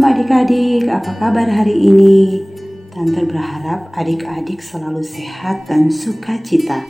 adik-adik, apa kabar hari ini? Tante berharap adik-adik selalu sehat dan sukacita.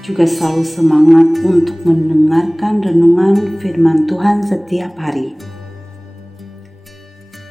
Juga selalu semangat untuk mendengarkan renungan firman Tuhan setiap hari.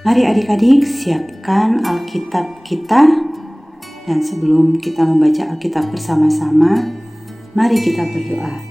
Mari adik-adik siapkan Alkitab kita dan sebelum kita membaca Alkitab bersama-sama, mari kita berdoa.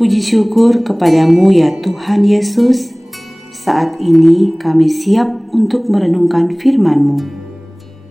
Puji syukur kepadamu ya Tuhan Yesus, saat ini kami siap untuk merenungkan firman-Mu.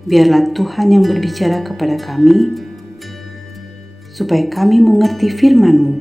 Biarlah Tuhan yang berbicara kepada kami, supaya kami mengerti firman-Mu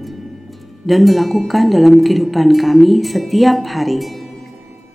dan melakukan dalam kehidupan kami setiap hari.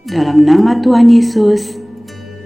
Dalam nama Tuhan Yesus,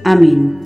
amin.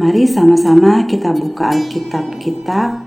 Mari sama-sama kita buka Alkitab kita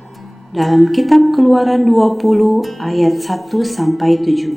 dalam kitab Keluaran 20 ayat 1 sampai 17.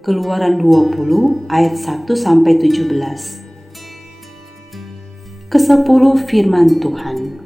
Keluaran 20 ayat 1 sampai 17. Kesepuluh firman Tuhan.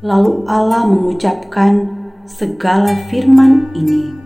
Lalu Allah mengucapkan segala firman ini.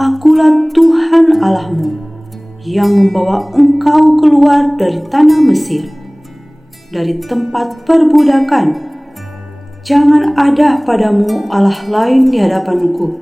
Akulah Tuhan Allahmu yang membawa engkau keluar dari tanah Mesir, dari tempat perbudakan Jangan ada padamu Allah lain di hadapanku.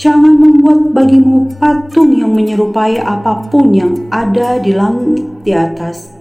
Jangan membuat bagimu patung yang menyerupai apa pun yang ada di langit di atas,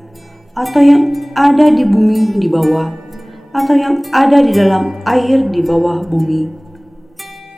atau yang ada di bumi di bawah, atau yang ada di dalam air di bawah bumi.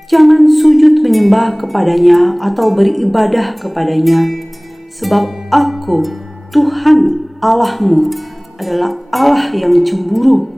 Jangan sujud menyembah kepadanya atau beribadah kepadanya, sebab Aku, Tuhan Allahmu, adalah Allah yang cemburu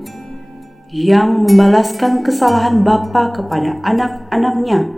yang membalaskan kesalahan bapa kepada anak-anaknya,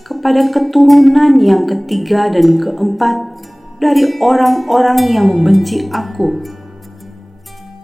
kepada keturunan yang ketiga dan keempat dari orang-orang yang membenci aku.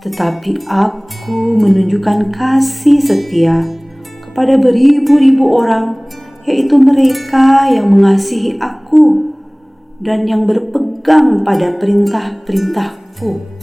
Tetapi aku menunjukkan kasih setia kepada beribu-ribu orang, yaitu mereka yang mengasihi aku dan yang berpegang pada perintah-perintahku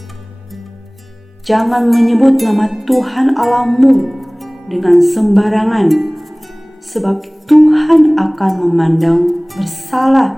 Jangan menyebut nama Tuhan Allahmu dengan sembarangan, sebab Tuhan akan memandang bersalah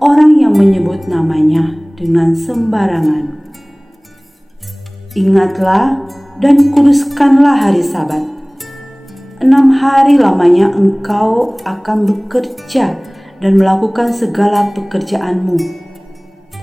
orang yang menyebut namanya dengan sembarangan. Ingatlah dan kuduskanlah hari Sabat. Enam hari lamanya engkau akan bekerja dan melakukan segala pekerjaanmu.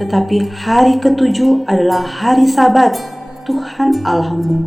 Tetapi hari ketujuh adalah hari Sabat Tuhan Allahmu.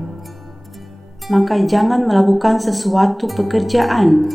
Maka jangan melakukan sesuatu pekerjaan.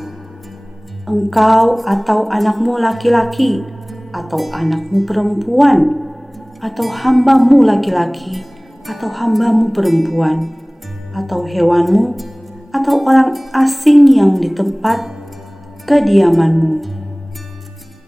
Engkau atau anakmu laki-laki atau anakmu perempuan atau hambamu laki-laki atau hambamu perempuan atau hewanmu atau orang asing yang di tempat kediamanmu.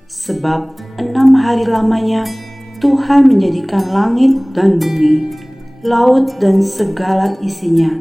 Sebab enam hari lamanya Tuhan menjadikan langit dan bumi laut dan segala isinya.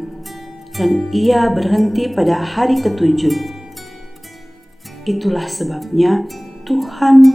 Dan ia berhenti pada hari ketujuh. Itulah sebabnya Tuhan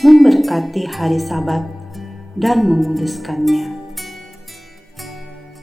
memberkati hari Sabat dan menguduskannya.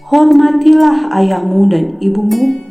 Hormatilah ayahmu dan ibumu,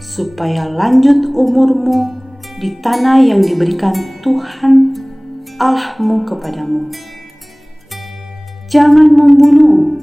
supaya lanjut umurmu di tanah yang diberikan Tuhan Allahmu kepadamu. Jangan membunuh,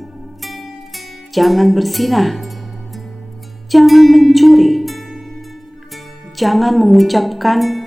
jangan bersinah, jangan mencuri, jangan mengucapkan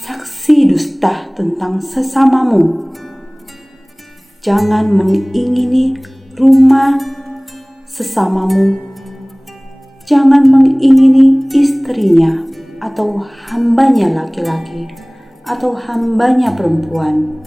saksi dusta tentang sesamamu, jangan mengingini rumah sesamamu, jangan mengingini istrinya atau hambanya laki-laki atau hambanya perempuan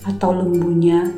atau lembunya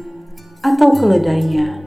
atau keledainya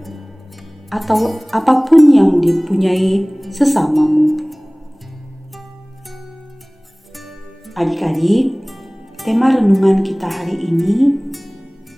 atau apa pun yang dipunyai sesamamu. Adik-adik, tema renungan kita hari ini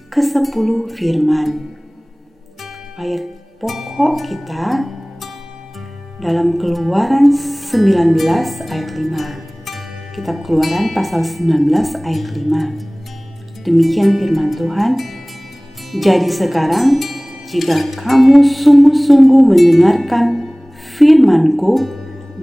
ke-10 firman. Ayat pokok kita dalam Keluaran 19 ayat 5. Kitab Keluaran pasal 19 ayat 5. Demikian firman Tuhan. Jadi sekarang jika kamu sungguh-sungguh mendengarkan firmanku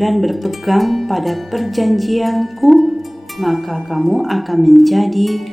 dan berpegang pada perjanjianku maka kamu akan menjadi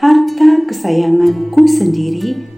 harta kesayanganku sendiri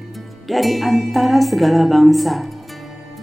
dari antara segala bangsa,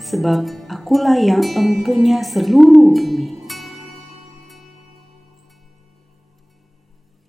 sebab akulah yang empunya seluruh bumi.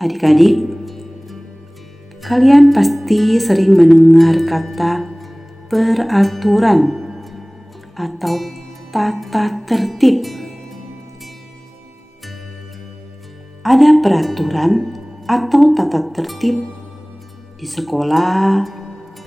Adik-adik, kalian pasti sering mendengar kata peraturan atau tata tertib ada peraturan atau tata tertib di sekolah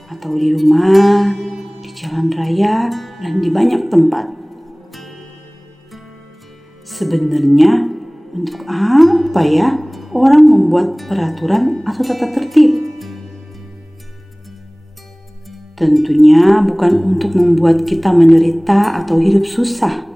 atau di rumah, di jalan raya, dan di banyak tempat. Sebenarnya, untuk apa ya orang membuat peraturan atau tata tertib? Tentunya bukan untuk membuat kita menderita atau hidup susah,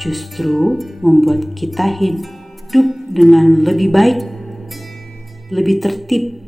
justru membuat kita hidup dengan lebih baik, lebih tertib.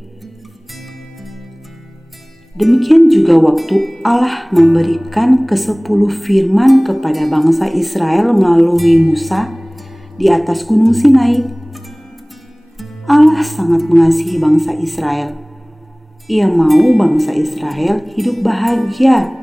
Demikian juga waktu Allah memberikan kesepuluh firman kepada bangsa Israel melalui Musa di atas gunung Sinai. Allah sangat mengasihi bangsa Israel. Ia mau bangsa Israel hidup bahagia,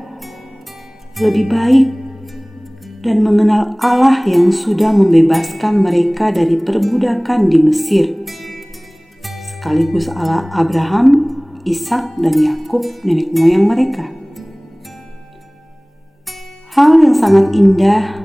lebih baik, dan mengenal Allah yang sudah membebaskan mereka dari perbudakan di Mesir. Sekaligus Allah Abraham, Ishak, dan Yakub nenek moyang mereka. Hal yang sangat indah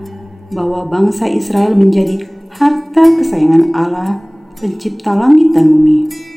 bahwa bangsa Israel menjadi harta kesayangan Allah pencipta langit dan bumi.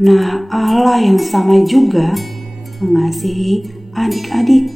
Nah, Allah yang sama juga mengasihi adik-adik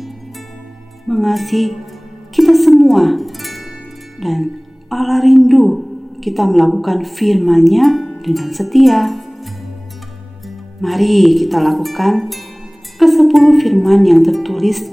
mengasihi kita semua dan Allah rindu kita melakukan firman-Nya dengan setia. Mari kita lakukan ke 10 firman yang tertulis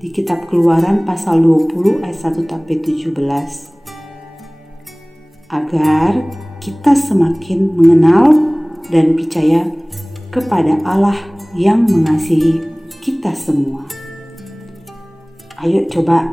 di kitab Keluaran pasal 20 ayat 1 sampai 17 agar kita semakin mengenal dan percaya kepada Allah yang mengasihi kita semua. Ayo coba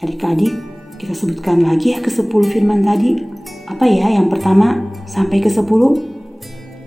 adik-adik kita sebutkan lagi ya ke 10 firman tadi. Apa ya yang pertama sampai ke 10?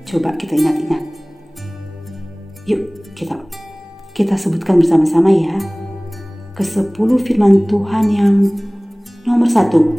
Coba kita ingat-ingat. Yuk kita kita sebutkan bersama-sama ya. Ke 10 firman Tuhan yang nomor satu.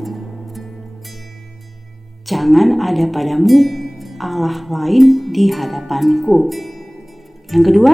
Jangan ada padamu Allah lain di hadapanku. Yang kedua,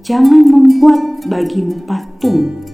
jangan membuat bagimu patung.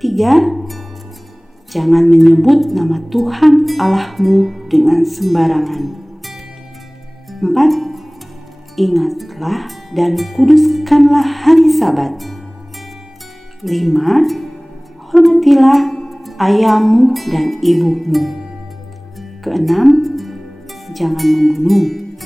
Tiga, jangan menyebut nama Tuhan Allahmu dengan sembarangan. Empat, ingatlah dan kuduskanlah hari sabat. Lima, hormatilah ayahmu dan ibumu. Keenam, jangan membunuh.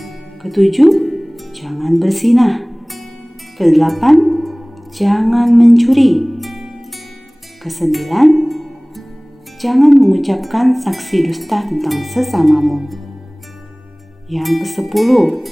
Ketujuh, jangan bersinah. Kedelapan, jangan mencuri. Kesembilan, jangan mengucapkan saksi dusta tentang sesamamu. Yang kesepuluh,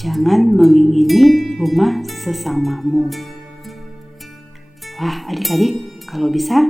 jangan mengingini rumah sesamamu. Wah, adik-adik, kalau bisa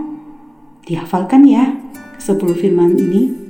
dihafalkan ya sepuluh firman ini.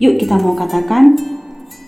Yuk kita mau katakan,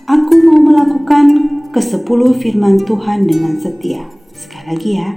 aku mau melakukan ke-10 firman Tuhan dengan setia. Sekali lagi ya.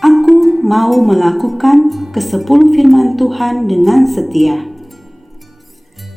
Aku mau melakukan ke-10 firman Tuhan dengan setia.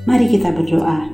Mari kita berdoa.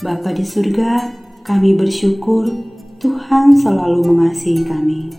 Bapa di surga, kami bersyukur Tuhan selalu mengasihi kami.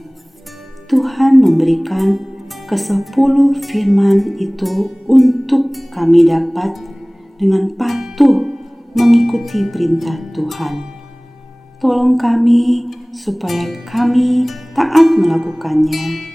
Tuhan memberikan ke-10 firman itu untuk kami dapat dengan patuh mengikuti perintah Tuhan. Tolong kami supaya kami taat melakukannya.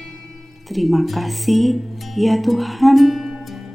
Terima kasih ya Tuhan,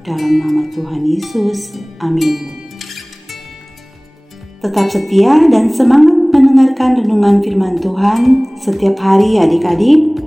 dalam nama Tuhan Yesus. Amin. Tetap setia dan semangat mendengarkan renungan firman Tuhan setiap hari adik-adik.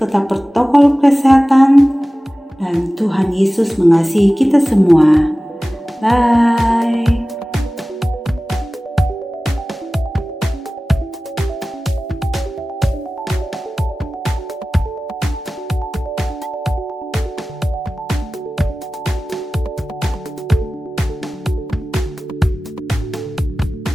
Tetap protokol kesehatan dan Tuhan Yesus mengasihi kita semua. Bye.